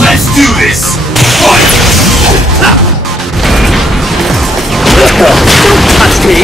Let's do this! Fight! Touch me!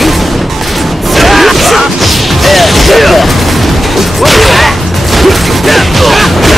Yeah.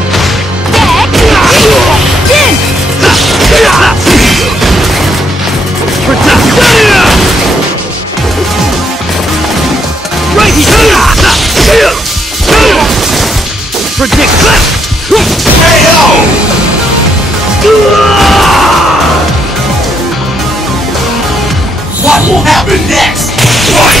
What will happen next? Fight!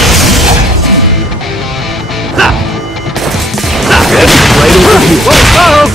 Right over here. Whoa,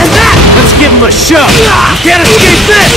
And that! Let's give him a show! You can't escape this!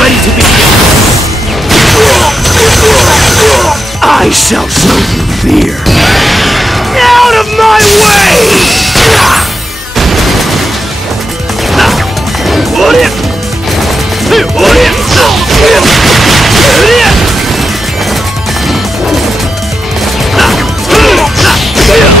Ready to be... I shall show you fear!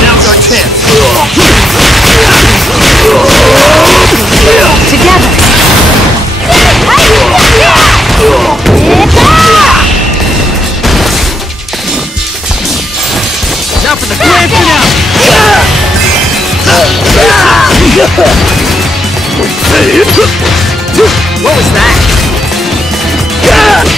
Now's our chance! What was that?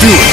Do it!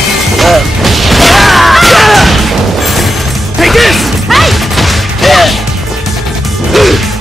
Take this! No!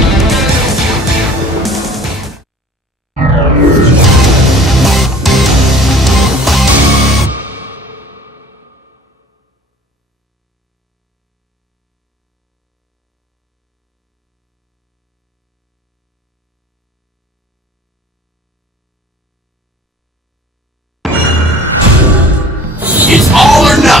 All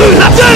or nothing!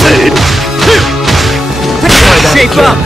Fight! Shape up!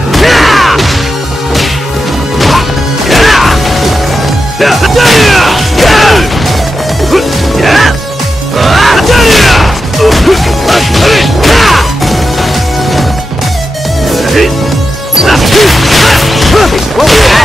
What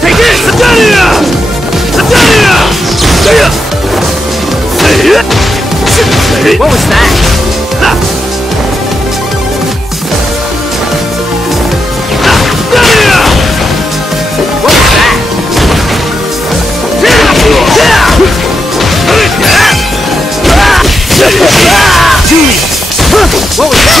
What was that?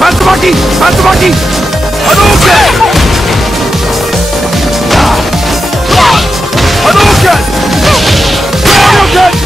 Tatsumaki! Ah! Hadouken! Hadouken! Hadouken!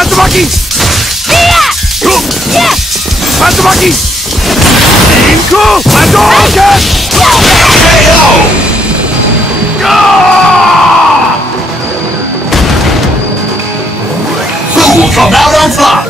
Tatsumaki! Tatsumaki! Inku! Hadouken! KO! Ah! Who will come out on top?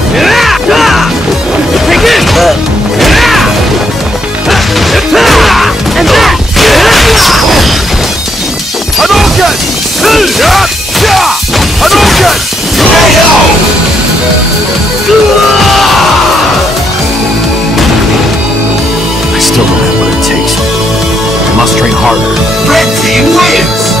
Harder. Red team wins!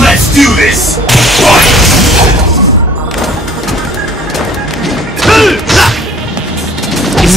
Let's do this!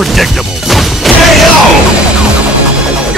Predictable. KO!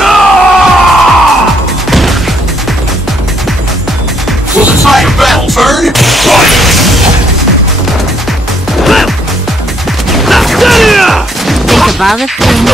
Ah! Will the tide of battle turn? Fight! Think of all the things.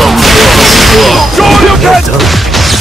Shoryuken!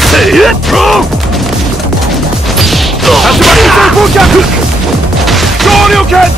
Say it! Tatsumaki Senpukyaku! Shoryuken!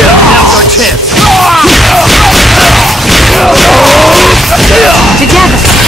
Now's our chance! Together.